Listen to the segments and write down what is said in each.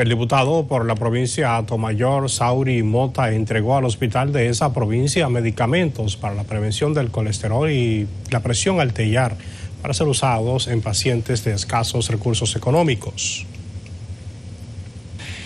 El diputado por la provincia Atomayor, Sauri Mota, entregó al hospital de esa provincia medicamentos para la prevención del colesterol y la presión arterial para ser usados en pacientes de escasos recursos económicos.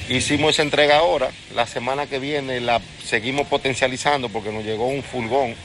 Hicimos esa entrega ahora, la semana que viene la seguimos potencializando porque nos llegó un furgón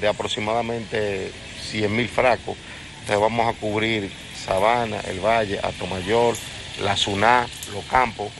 de aproximadamente 100 mil fracos. Entonces vamos a cubrir Sabana, El Valle, Atomayor, la SUNA, los campos,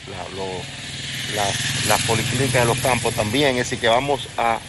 las policlínicas de los campos también, es decir, que vamos a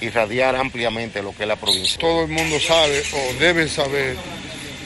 irradiar ampliamente lo que es la provincia. Todo el mundo sabe o debe saber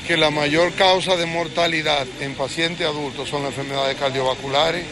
que la mayor causa de mortalidad en pacientes adultos son las enfermedades cardiovasculares,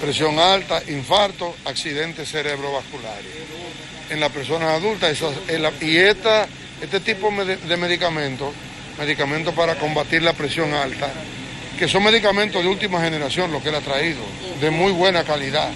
presión alta, infarto, accidentes cerebrovasculares. En las personas adultas y esta, este tipo de medicamentos, medicamentos para combatir la presión alta, que son medicamentos de última generación, lo que él ha traído, de muy buena calidad.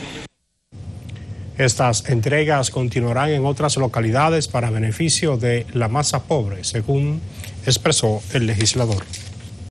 Estas entregas continuarán en otras localidades para beneficio de la masa pobre, según expresó el legislador.